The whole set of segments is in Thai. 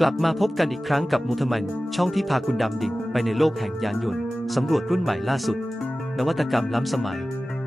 กลับมาพบกันอีกครั้งกับมูทมัน ช่องที่พาคุณดำดิ่งไปในโลกแห่งยานยนต์ สำรวจรุ่นใหม่ล่าสุด นวัตกรรมล้ำสมัย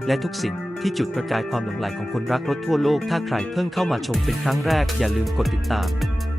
และทุกสิ่งที่จุดประกายความหลงใหลของคนรักรถทั่วโลก ถ้าใครเพิ่งเข้ามาชมเป็นครั้งแรก อย่าลืมกดติดตาม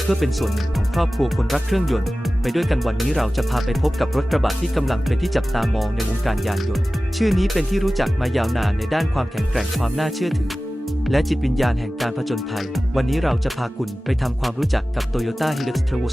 เพื่อเป็นส่วนหนึ่งของครอบครัวคนรักเครื่องยนต์ ไปด้วยกันวันนี้เราจะพาไปพบกับรถกระบะที่กำลังเป็นที่จับตามองในวงการยานยนต์ ชื่อนี้เป็นที่รู้จักมายาวนานในด้านความแข็งแกร่งความน่าเชื่อถือ และจิตวิญญาณแห่งการผจญภัย วันนี้เราจะพาคุณไปทำความรู้จักกับ Toyota Hilux Turbo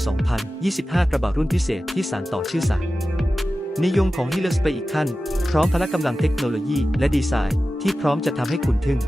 2025 กระบะรุ่นพิเศษที่สานต่อชื่อสายนิยมของ Hilux ไปอีกขั้น พร้อมพละกำลังเทคโนโลยีและดีไซน์ที่พร้อมจะทำให้คุณทึ่ง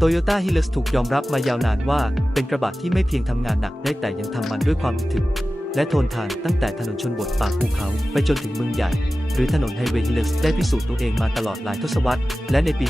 Toyota Hilux ถูกยอมรับมายาวนานว่า เป็นกระบะที่ไม่เพียงทำงานหนักได้แต่ยังทำมันด้วยความถึกและทนทานตั้งแต่ถนนชนบทป่าภูเขาไปจนถึงเมืองใหญ่ หรือถนนไฮเวย์ฮิล x ได้พิสูจน์ตัวเองมาตลอดหลายทศวรรษ และในปี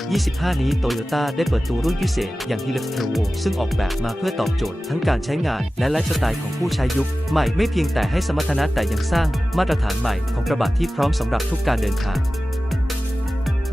2025 นี้โตโยต้าได้เปิดตัวรุ่นพิเศษอย่าง Hilux Turbo ซึ่งออกแบบมาเพื่อตอบโจทย์ทั้งการใช้งานและไลฟ์สไตล์ของผู้ใช้ยุคใหม่ไม่เพียงแต่ให้สมรรถนะแต่ยังสร้างมาตรฐานใหม่ของกระบะที่พร้อมสำหรับทุกการเดินทาง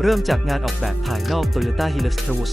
เริ่มจากงานออกแบบภายนอก Toyota Hilux Turbo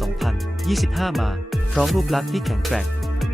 2025 มา พร้อมรูปลักษณ์ที่แข็งแกร่ง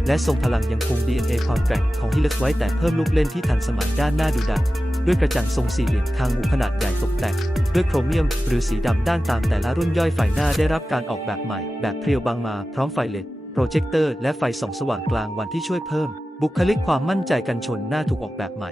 และทรงพลังยังคง DNA ความแกร่งของ Hilux ไว้แต่เพิ่มลูกเล่นที่ทันสมัยด้านหน้าดูดัน ด้วยกระจังทรงสี่เหลี่ยมทางหูขนาดใหญ่ตกแต่งด้วยโครเมียม หรือสีดำด้านตามแต่ละรุ่นย่อยไฟหน้าได้รับการออกแบบใหม่ แบบเพรียวบางมาพร้อมไฟเลดโปรเจคเตอร์และไฟส่องสว่างกลางวันที่ช่วยเพิ่ม บุคลิกความมั่นใจกันชนหน้าถูกออกแบบใหม่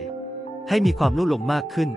ให้มีความลุ่มลมมากขึ้น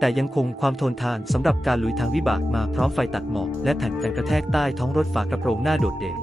แต่ยังคงความทนทานสำหรับการลุยทางวิบากมาพร้อมไฟตัดหมอกและแผ่นกันกระแทกใต้ท้องรถฝากระโปรงหน้าโดดเด่น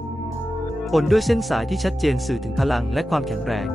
ปนด้วยเส้นสายที่ชัดเจนสื่อถึงพลังและความแข็งแรง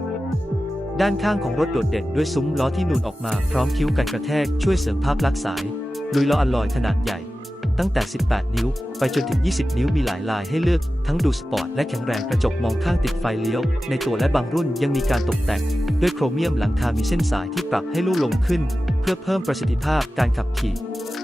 ด้านข้างของรถโดดเด่นด้วยซุ้มล้อที่นูนออกมาพร้อมคิ้วกันกระแทกช่วยเสริมภาพลักษณ์สายลุยล้ออัลลอยขนาดใหญ่ ตั้งแต่ 18 นิ้ว ไปจนถึง 20 นิ้วมีหลายลายให้เลือก ทั้งดูสปอร์ตและแข็งแรงกระจกมองข้างติดไฟเลี้ยว ในตัวและบางรุ่นยังมีการตกแต่ง ด้วยโครเมียมหลังคามีเส้นสายที่ปรับให้ลู่ลมขึ้น เพื่อเพิ่มประสิทธิภาพการขับขี่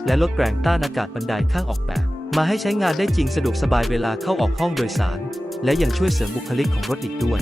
และลดแรงต้านอากาศบันไดข้างออกแบบ มาให้ใช้งานได้จริงสะดวกสบายเวลาเข้าออกห้องโดยสาร และยังช่วยเสริมบุคลิกของรถอีกด้วย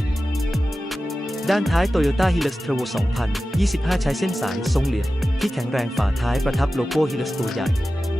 ด้านท้าย Toyota Hilux Turbo 2025 ใช้เส้นสายทรงเหลี่ยมที่แข็งแรงฝาท้ายประทับโลโก้ Hilux ตัวใหญ่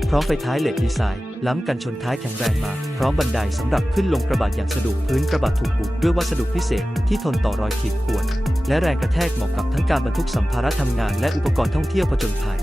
พร้อมไฟท้ายเลดดีไซน์ ล้ำกันชนท้ายแข็งแรงมา พร้อมบันไดสำหรับขึ้นลงกระบะอย่างสะดวกพื้นกระบะถูกบุกด้วยวัสดุพิเศษที่ทนต่อรอยขีดข่วน และแรงกระแทกเหมาะกับทั้งการบรรทุกสัมภาระทำงานและอุปกรณ์ท่องเที่ยวผจญภัย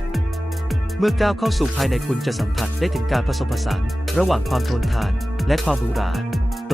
เมื่อก้าวเข้าสู่ภายในคุณจะสัมผัสได้ถึงการผสมผสาน ระหว่างความทนทาน และความหรูหรา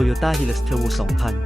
Toyota Hilux Turbo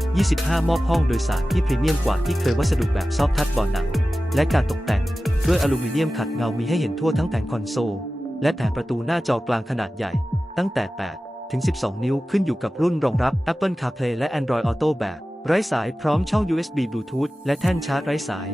2025 มอบห้องโดยสารที่พรีเมียมกว่าที่เคยวัสดุแบบซอฟทัชเบาะหนัง และการตกแต่ง ด้วยอลูมิเนียมขัดเงามีให้เห็นทั่วทั้งแผงคอนโซล และแผงประตูหน้าจอกลางขนาดใหญ่ ตั้งแต่ 8 ถึง 12 นิ้วขึ้นอยู่กับรุ่นรองรับ Apple CarPlay และ Android Auto แบบไร้สายพร้อมช่อง USB Bluetooth และแท่นชาร์จไร้สาย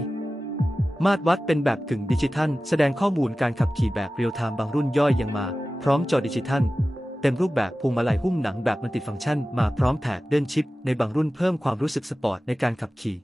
มาตรวัดเป็นแบบกึ่งดิจิทัล แสดงข้อมูลการขับขี่แบบเรียลไทม์บางรุ่นย่อยยังมา พร้อมจอดิจิทัล เต็มรูปแบบพวงมาลัยหุ้มหนังแบบมันติฟังก์ชันมาพร้อมแถบเดินชิป ในบางรุ่นเพิ่มความรู้สึกสปอร์ตในการขับขี่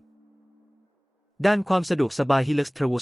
ด้านความสะดวกสบาย Hilux Turbo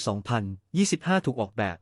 2025 ถูกออกแบบ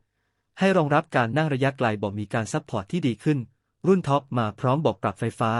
ให้รองรับการนั่งระยะไกลบอกมีการซัพพอร์ตที่ดีขึ้น รุ่นท็อปมาพร้อมบอกปรับไฟฟ้า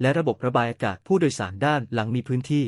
และระบบระบายอากาศผู้โดยสารด้านหลังมีพื้นที่